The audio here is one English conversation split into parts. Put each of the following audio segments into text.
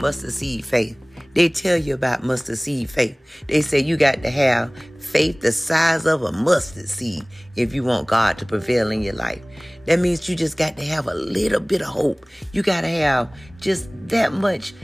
mustard seed faith. They tell you about mustard seed faith. They say you got to have faith the size of a mustard seed if you want God to prevail in your life. That means you just got to have a little bit of hope. You got to have just that much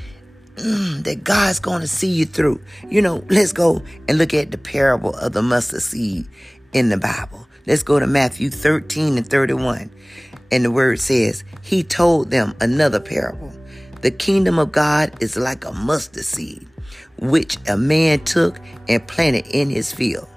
mm, that God's going to see you through. You know, let's go and look at the parable of the mustard seed in the Bible. Let's go to Matthew 13 and 31. And the word says, He told them another parable. The kingdom of God is like a mustard seed, which a man took and planted in his field.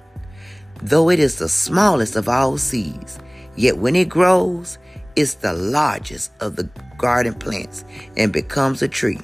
Though it is the smallest of all seeds, yet when it grows, it's the largest of the garden plants and becomes a tree,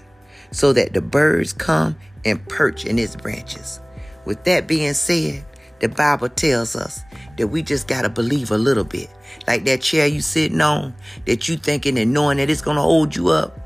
so that the birds come and perch in its branches. With that being said, the Bible tells us that we just got to believe a little bit. Like that chair you sitting on, that you thinking and knowing that it's going to hold you up.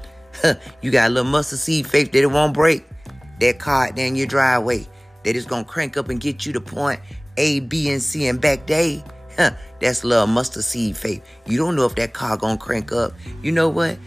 You got a little mustard seed faith that it won't break. That car down your driveway that is gonna crank up and get you to point A, B, and C and back day. A. That's little mustard seed faith. You don't know if that car gonna crank up. You know what?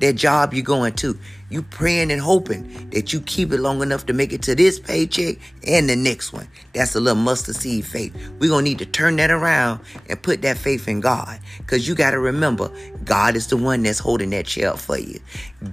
That job you're going to. You praying and hoping that you keep it long enough to make it to this paycheck and the next one. That's a little mustard seed faith. We're going to need to turn that around and put that faith in God. Because you got to remember, God is the one that's holding that chair up for you.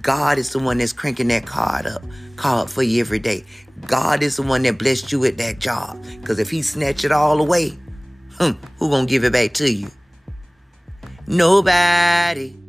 God is the one that's cranking that card up, card for you every day. God is the one that blessed you with that job. Because if he snatch it all away, hmm, who going to give it back to you? Nobody.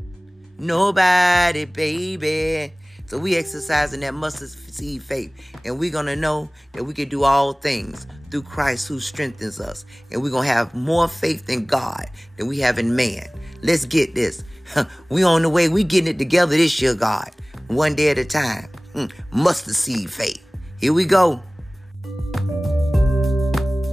Nobody, baby. So we exercising that mustard seed faith. And we're to know that we can do all things through Christ who strengthens us. And we're to have more faith in God than we have in man. Let's get this. we on the way. We getting it together this year, God. One day at a time. Hmm. Mustard seed faith. Here we go.